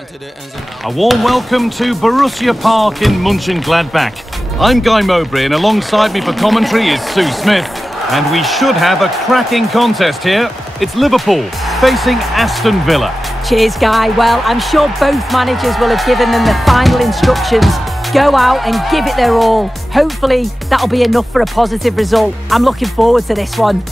A warm welcome to Borussia Park in Munchen Mönchengladbach. I'm Guy Mowbray and alongside me for commentary is Sue Smith. And we should have a cracking contest here. It's Liverpool facing Aston Villa. Cheers, Guy. Well, I'm sure both managers will have given them the final instructions. Go out and give it their all. Hopefully, that'll be enough for a positive result. I'm looking forward to this one.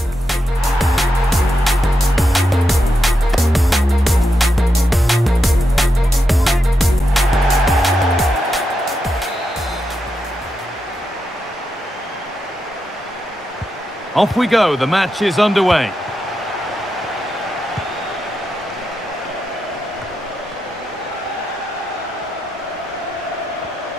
Off we go, the match is underway.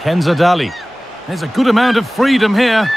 Kenza Dali. There's a good amount of freedom here.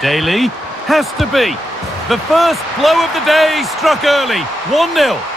Daly has to be. The first blow of the day struck early. 1-0.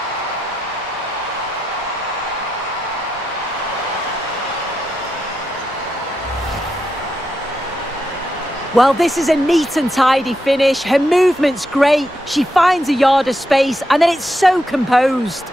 Well, this is a neat and tidy finish. Her movement's great. She finds a yard of space and then it's so composed.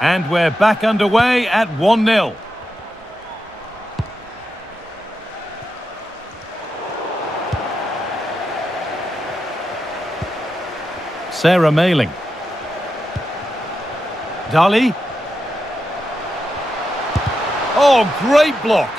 And we're back underway at 1-0. Sarah Mayling. Dali. Oh, great block.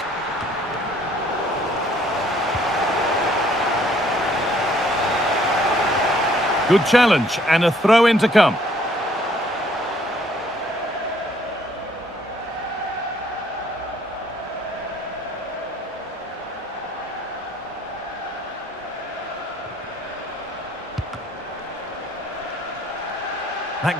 Good challenge and a throw in to come.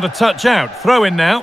Got a touch out. Throw in now.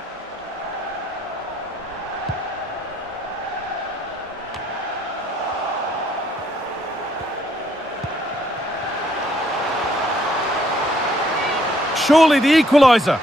Surely the equaliser.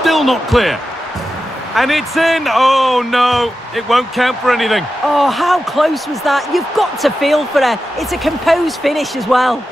Still not clear. And it's in. Oh, no. It won't count for anything. Oh, how close was that? You've got to feel for her. It's a composed finish as well.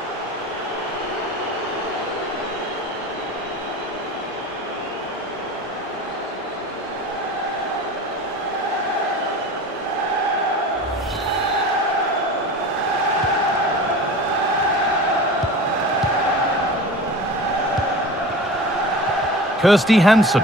Kirsty Hanson.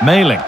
Mayling.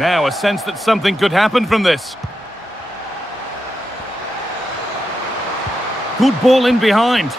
Now a sense that something could happen from this. Good ball in behind.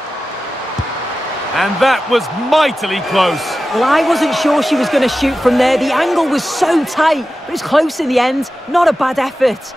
And that was mightily close. Well, I wasn't sure she was going to shoot from there. The angle was so tight, but it's close in the end. Not a bad effort.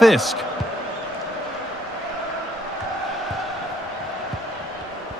Fisk.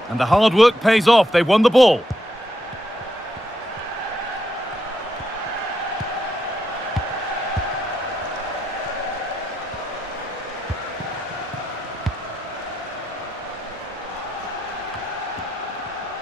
And the hard work pays off. They won the ball.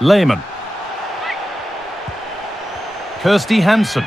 Lehmann. Kirsty Hanson.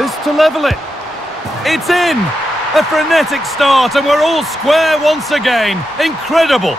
This to level it. It's in! A frenetic start and we're all square once again. Incredible!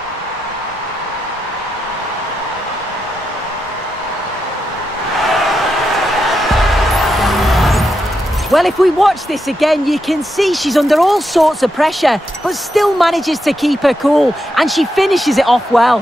Well, if we watch this again, you can see she's under all sorts of pressure, but still manages to keep her cool, and she finishes it off well.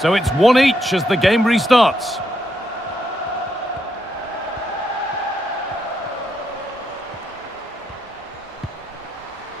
So it's one each as the game restarts.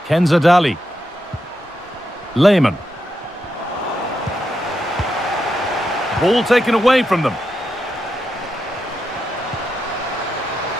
Kenza Dali. Lehmann. Ball taken away from them.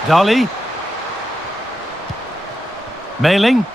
Dali. Mayling.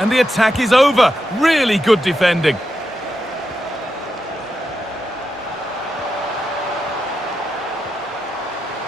And the attack is over. Really good defending.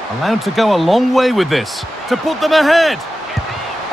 Allowed to go a long way with this. To put them ahead.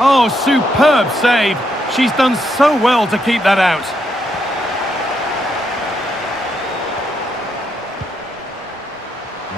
Oh, superb save. She's done so well to keep that out.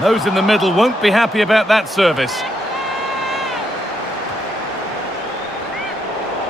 Those in the middle won't be happy about that service.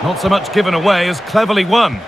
Not so much given away as cleverly won.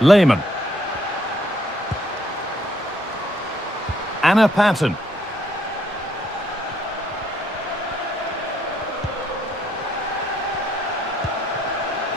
Lehmann. Anna Patten.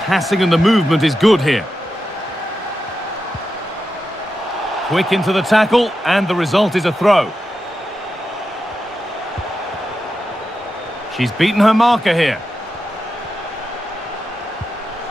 Passing and the movement is good here. Quick into the tackle, and the result is a throw. She's beaten her marker here.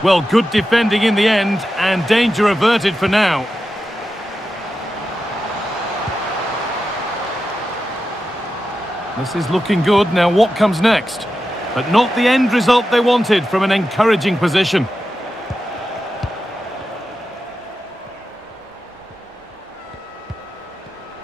Well, good defending in the end, and danger averted for now. This is looking good. Now, what comes next? But not the end result they wanted from an encouraging position.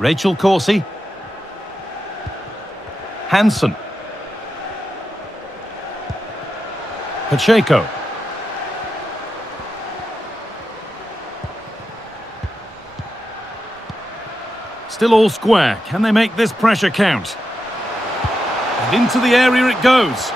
Rachel Corsie. Hanson. Pacheco. Still all square. Can they make this pressure count? And into the area it goes.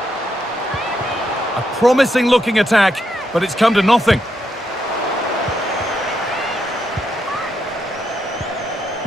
A promising looking attack, but it's come to nothing.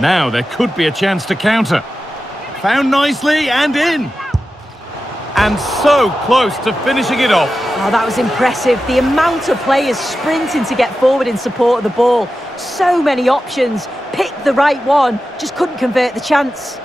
Now there could be a chance to counter. Found nicely and in. And so close to finishing it off. Oh, that was impressive. The amount of players sprinting to get forward in support of the ball. So many options. Picked the right one, just couldn't convert the chance.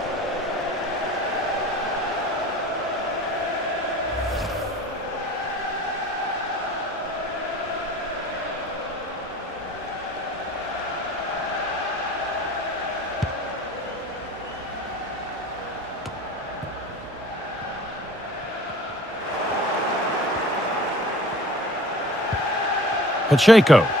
Pacheco.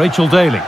Rachel Daly.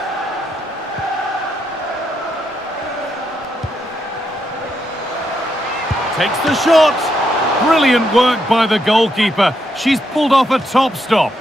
Takes the shot. Brilliant work by the goalkeeper. She's pulled off a top stop.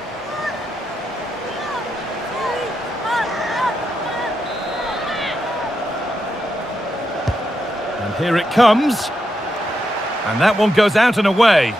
And here it comes. And that one goes out and away.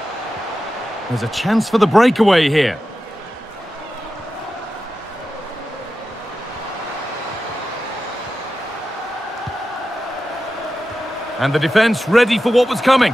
There's a chance for the breakaway here. And the defence ready for what was coming.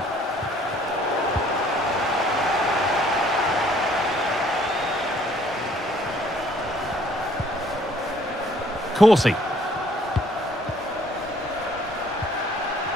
Corsie.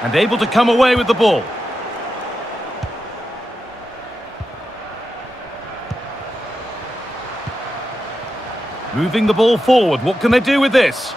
And able to come away with the ball. Moving the ball forward. What can they do with this?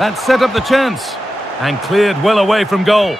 That set up the chance. And cleared well away from goal.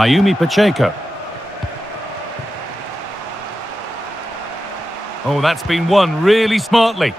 Mayumi Pacheco. Oh, that's been won really smartly.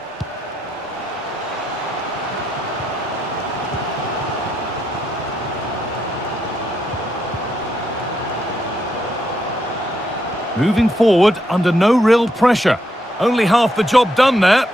Moving forward under no real pressure. Only half the job done there.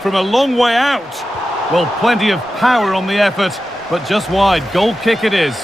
From a long way out. Well, plenty of power on the effort, but just wide. Goal kick it is.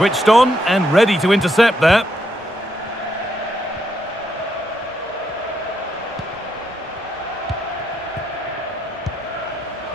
Switched on and ready to intercept there.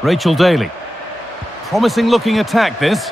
Rachel Daly. Promising looking attack this.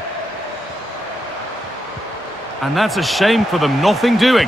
And that's a shame for them, nothing doing.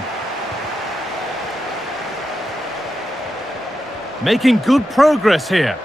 Making good progress here.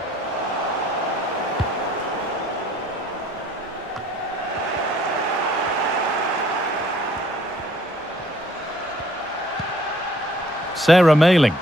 Sarah Mayling.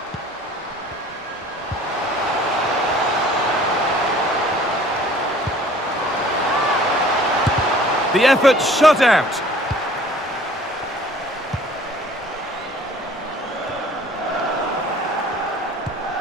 The effort shut out.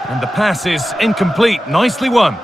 And the pass is incomplete. Nicely won.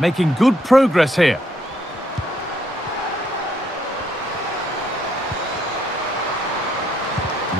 Making good progress here.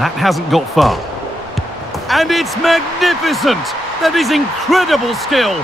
That hasn't got far. And it's magnificent! That is incredible skill!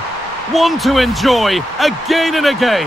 One to enjoy again and again.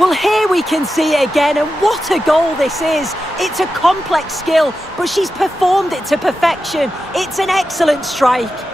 Well, here we can see it again, and what a goal this is. It's a complex skill, but she's performed it to perfection. It's an excellent strike.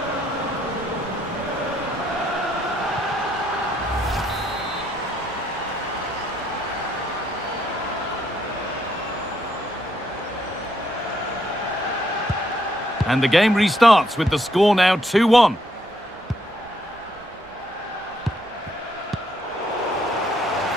And the game restarts with the score now 2-1.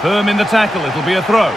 Firm in the tackle, it'll be a throw.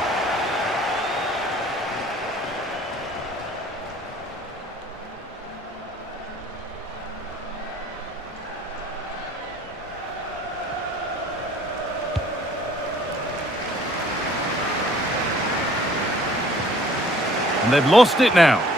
And they've lost it now.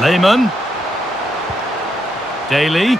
Lehmann. Daly.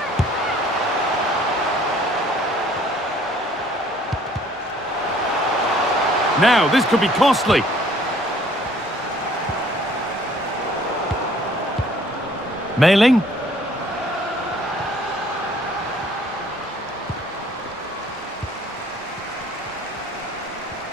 Now, this could be costly. Mayling.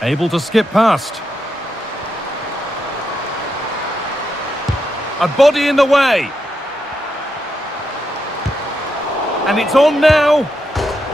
Able to skip past. A body in the way. And it's on now.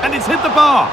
And it's hit the bar.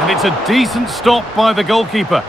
And it's a decent stop by the goalkeeper.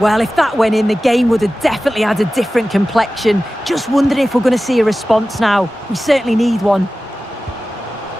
Well, if that went in, the game would have definitely had a different complexion. Just wondering if we're going to see a response now. We certainly need one.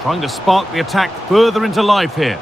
Trying to spark the attack further into life here.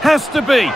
Has to be.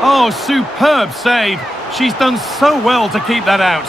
Oh, superb save. She's done so well to keep that out.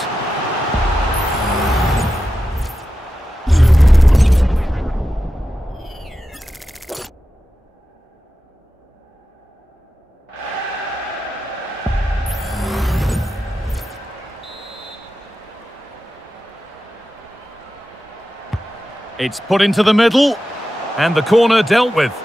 It's put into the middle, and the corner dealt with.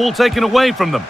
Ball taken away from them.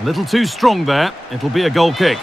A little too strong there. It'll be a goal kick.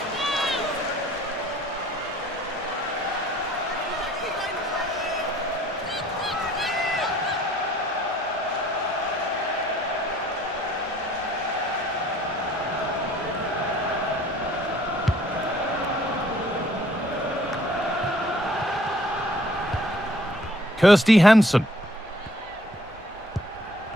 Kirsty Hanson.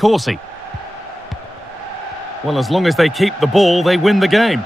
Corsie. Well, as long as they keep the ball, they win the game.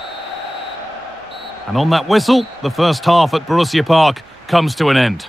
And on that whistle, the first half at Borussia Park comes to an end.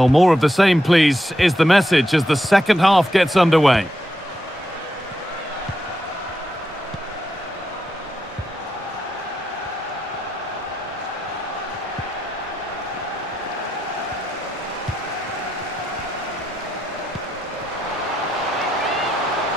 Well, more of the same, please, is the message as the second half gets underway.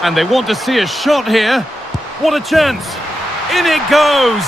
And they want to see a shot here. What a chance. In it goes.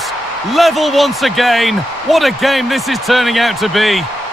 Level once again. What a game this is turning out to be.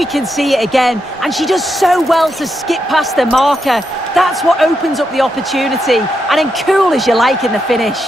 We can see it again, and she does so well to skip past the marker. That's what opens up the opportunity, and then cool as you like in the finish.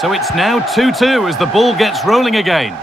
So it's now 2-2 as the ball gets rolling again.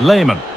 Lehmann.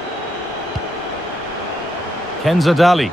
Kenza Dali.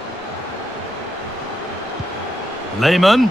Lehmann.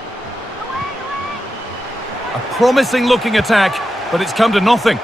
A promising looking attack, but it's come to nothing.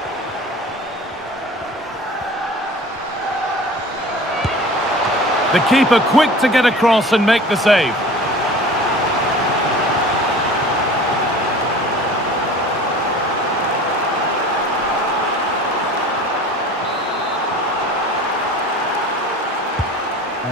The keeper quick to get across and make the save.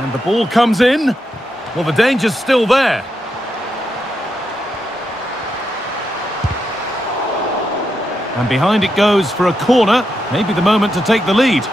And the ball comes in. Well, the danger's still there. And behind it goes for a corner. Maybe the moment to take the lead.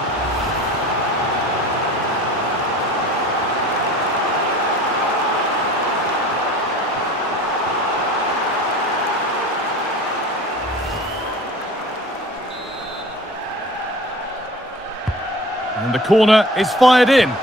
And the corner is fired in.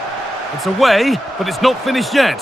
It's away, but it's not finished yet.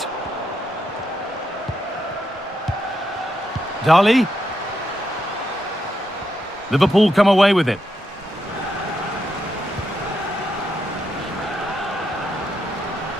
Dali. Liverpool come away with it.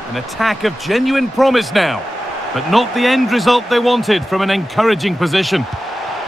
An attack of genuine promise now, but not the end result they wanted from an encouraging position.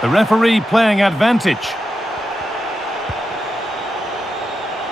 The referee playing advantage.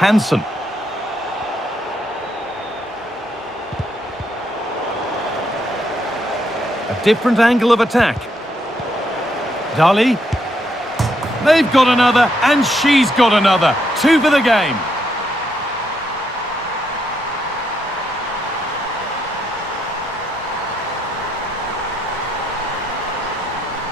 Hanson. A different angle of attack. Dali. They've got another, and she's got another. Two for the game.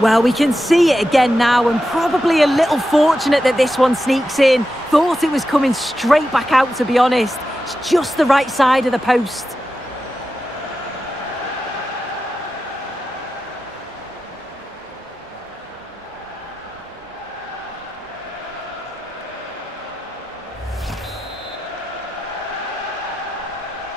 Well, we can see it again now, and probably a little fortunate that this one sneaks in. Thought it was coming straight back out, to be honest. It's just the right side of the post.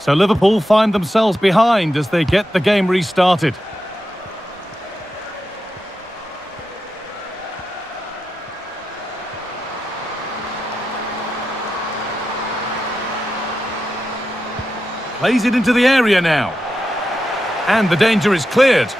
So Liverpool find themselves behind as they get the game restarted. Plays it into the area now. And the danger is cleared.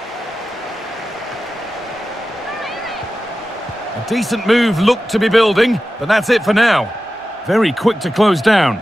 A decent move looked to be building, but that's it for now. Very quick to close down.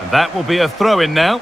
And that will be a throw-in now.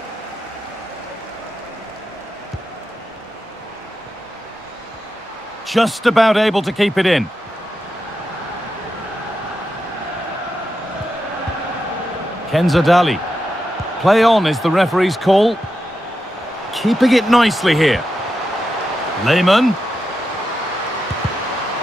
Just about able to keep it in. Kenza Dali. Play on is the referee's call. Keeping it nicely here. Lehmann.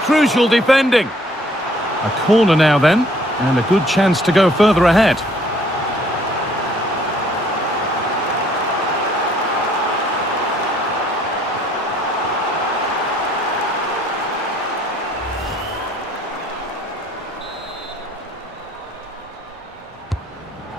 Crucial defending. A corner now then, and a good chance to go further ahead.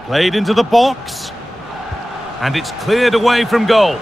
Played into the box. And it's cleared away from goal.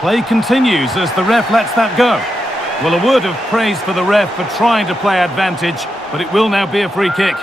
Play continues as the ref lets that go. Well, a word of praise for the ref for trying to play advantage, but it will now be a free kick.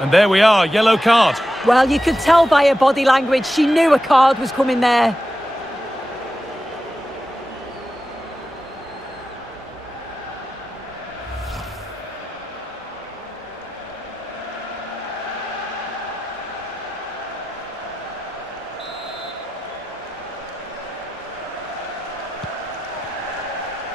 And there we are, yellow card. Well, you could tell by her body language, she knew a card was coming there.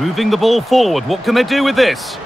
Moving the ball forward. What can they do with this?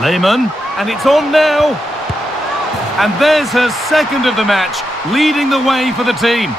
Lehmann, and it's on now. And there's her second of the match, leading the way for the team.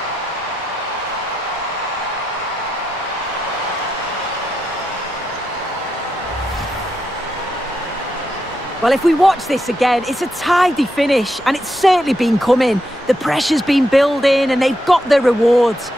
Well, if we watch this again, it's a tidy finish, and it's certainly been coming. The pressure's been building, and they've got their rewards.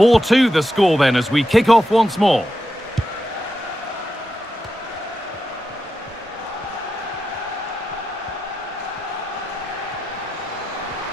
Four-two the score then as we kick off once more.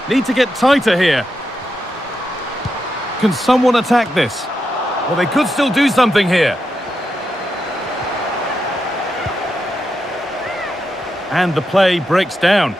Need to get tighter here. Can someone attack this? Well, they could still do something here. And the play breaks down.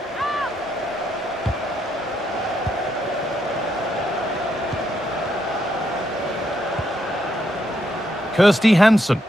Kirsty Hanson.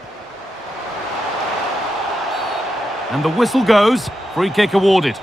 And the whistle goes. Free kick awarded.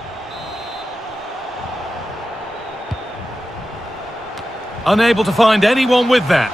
Unable to find anyone with that.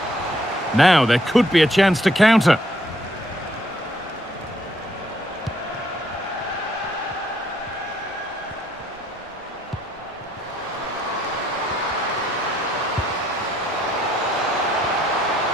Now there could be a chance to counter.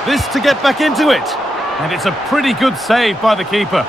This to get back into it. And it's a pretty good save by the keeper.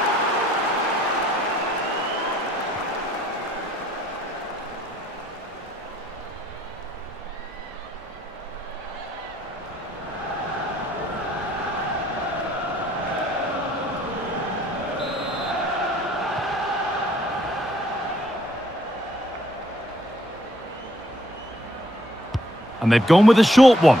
And they've gone with a short one.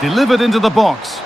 Delivered into the box.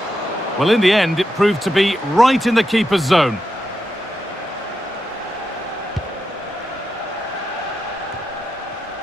Well, in the end, it proved to be right in the keeper's zone.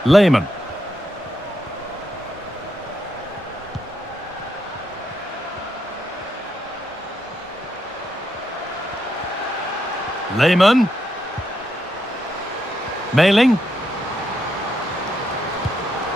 Lehmann. Lehmann. Mayling.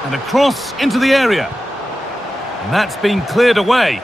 And across into the area. And that's been cleared away.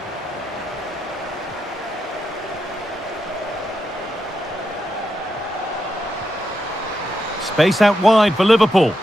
Space out wide for Liverpool.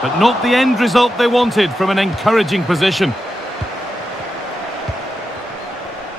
But not the end result they wanted from an encouraging position.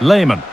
Lehmann.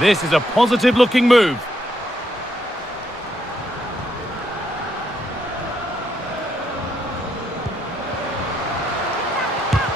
This is a positive looking move.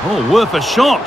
Oh, worth a shot.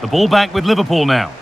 The ball back with Liverpool now.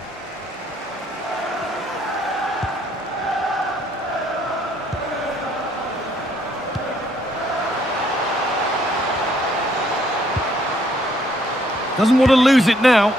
Doesn't want to lose it now.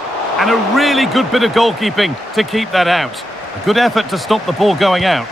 And a really good bit of goalkeeping to keep that out. A good effort to stop the ball going out.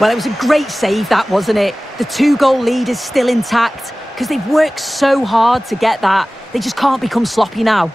Well, it was a great save, that, wasn't it? The two-goal lead is still intact because they've worked so hard to get that. They just can't become sloppy now.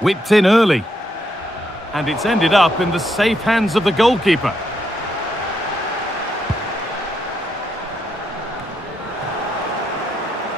Whipped in early. And it's ended up in the safe hands of the goalkeeper.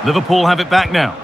Liverpool have it back now.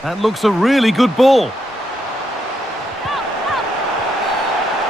That looks a really good ball.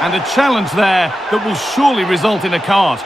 And a challenge there that will surely result in a card.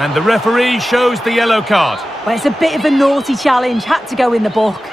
And the referee shows the yellow card. Well, it's a bit of a naughty challenge. Had to go in the book.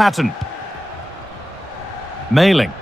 Patten. Mayling.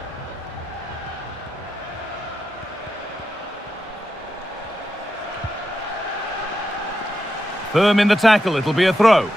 Firm in the tackle, it'll be a throw.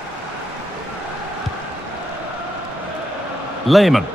Lehmann.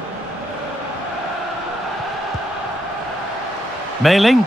Mayling.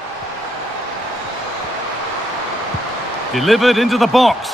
Delivered into the box.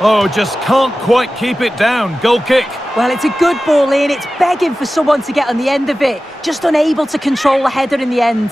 Oh, just can't quite keep it down. Goal kick. Well, it's a good ball in. It's begging for someone to get on the end of it. Just unable to control the header in the end.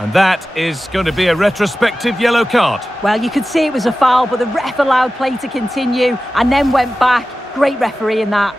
And that is going to be a retrospective yellow card. Well, you could see it was a foul, but the ref allowed play to continue and then went back. Great referee in that.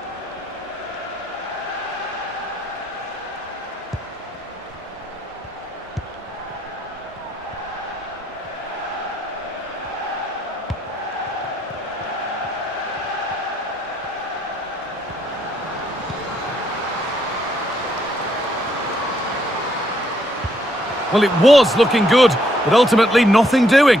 Well, it was looking good, but ultimately nothing doing.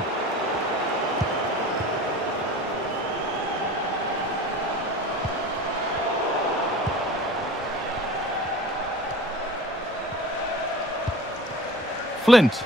Flint.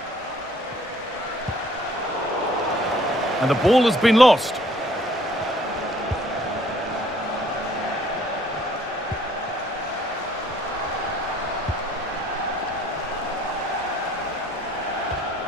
And the ball has been lost.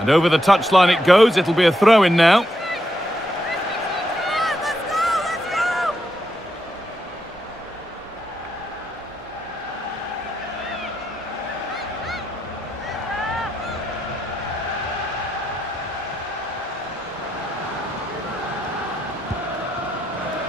And over the touchline it goes. It'll be a throw-in now.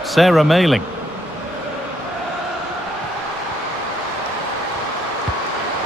Sarah Mayling.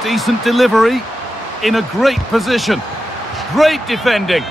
Decent delivery in a great position. Great defending.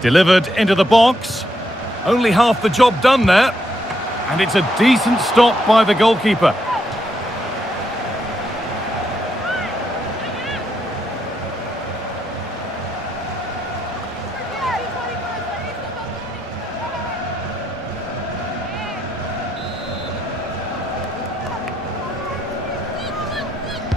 Delivered into the box. Only half the job done there. And it's a decent stop by the goalkeeper.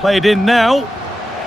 Played in now.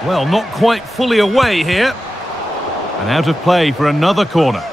Well, not quite fully away here. And out of play for another corner.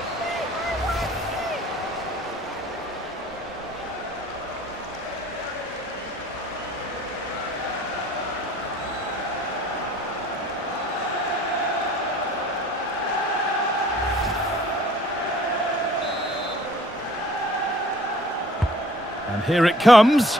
And here it comes.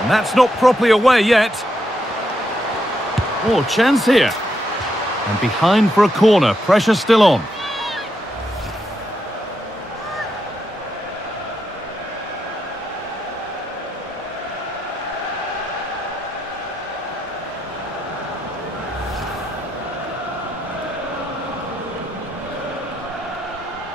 And that's not properly away yet. Oh, chance here. And behind for a corner. Pressure still on.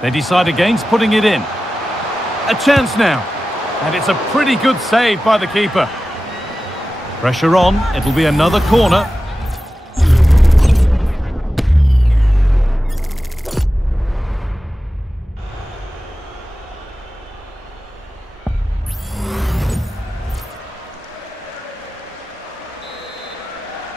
They decide against putting it in. A chance now. And it's a pretty good save by the keeper. Pressure on. It'll be another corner.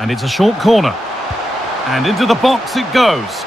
And it's a short corner. And into the box it goes.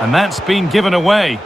And that's been given away.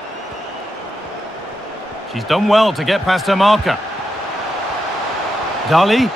She's done well to get past her marker. Daly.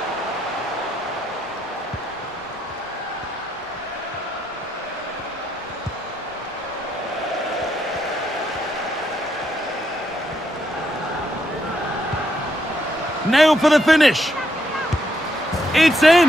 Now for the finish. It's in.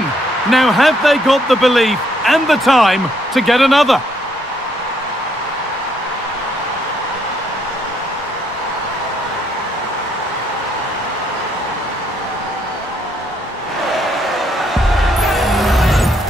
Now have they got the belief and the time to get another?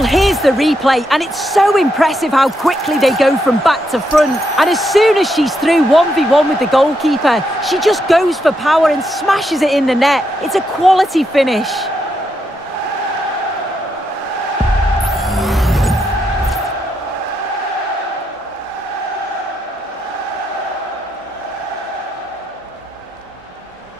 Well, here's the replay, and it's so impressive how quickly they go from back to front. And as soon as she's through 1v1 with the goalkeeper, she just goes for power and smashes it in the net. It's a quality finish.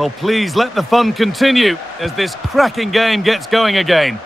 Well, please let the fun continue as this cracking game gets going again.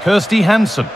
Kirsty Hanson.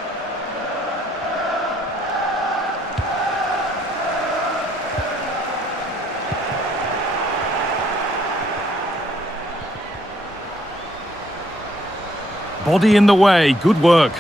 Body in the way, good work.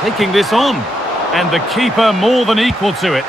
Taking this on. And the keeper more than equal to it.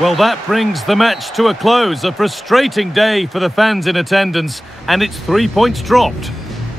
Well, that brings the match to a close. A frustrating day for the fans in attendance, and it's three points dropped.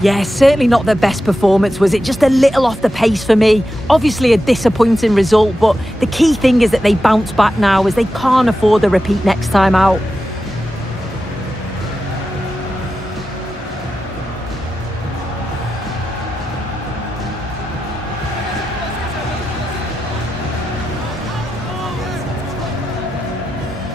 Yeah, certainly not the best performance, was it? Just a little off the pace for me. Obviously a disappointing result, but the key thing is that they bounce back now as they can't afford a repeat next time out.